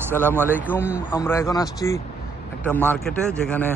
আসসালামু আলাইকুম। আমরা এখন আসছি একটা মার্কেটে যেখানে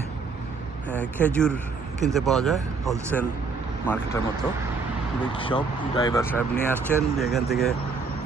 খেজুর কিনতে পাওয়া যায় হোলসেল মার্কেটের মতো। বিগ শপ ড্রাইভার সাহেব নিয়ে আসছেন যেখান থেকে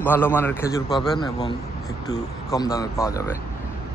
ভালো মানের খেজুর পাবেন এবং একটু কম দামে পাওয়া যাবে।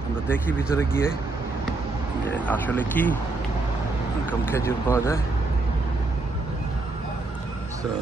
আমরা দেখি ভিতরে গিয়ে যে আসলে কি এরকম খেজুর পাওয়া যায়। So,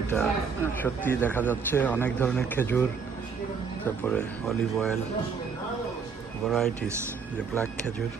এটা সত্যি দেখা যাচ্ছে অনেক ধরনের খেজুর। তারপরে অলিভ অয়েল ভ্যারাইটিস যে ব্ল্যাক খেজুর।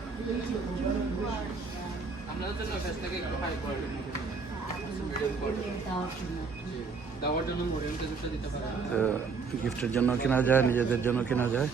গিফটের জন্য কেনা যায় নিজেদের জন্য কেনা যায়।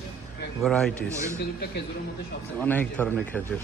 ভ্যারাইটিস অনেক ধরনের খেজুর।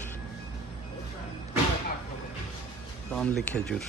অনলি খেজুর।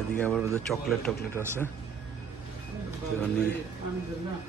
এদিকে আবার চকলেট টকলেট আছে। তো উনি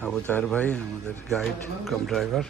আবু তাহের ভাই, আমাদের গাইড কাম ড্রাইভার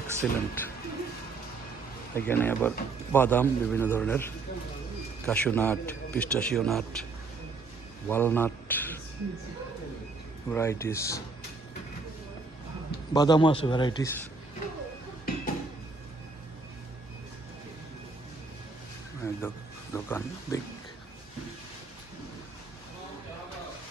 এক্সিলেন্ট এখানে আবার বাদাম, বিভিন্ন ধরনের। Cashew nut pistachio nut walnut varieties বাদামও আছে ভ্যারাইটিস দোকান big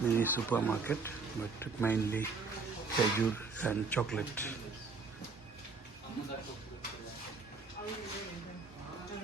mini supermarket but mainly khajur and chocolate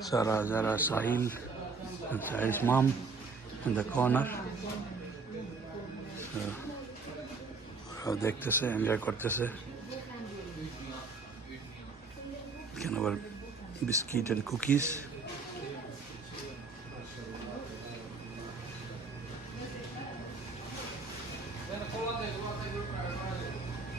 Sarah Zara Sahil and Sahil's mom in the corner So, ওরা দেখতেছে এনজয় করতেছে এখানে আবার বিস্কিট অ্যান্ড কুকিজ।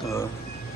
তো,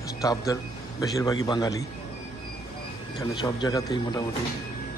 স্টাফদের বেশিরভাগই বাঙালি। এখানে সব জায়গাতেই মোটামুটি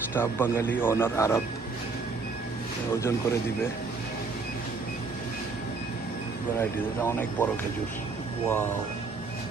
স্টাফ বাঙালি ওনার আরব, ওজন করে দিবে। ভ্যারাইটি এটা অনেক বড় খেজুর। Wow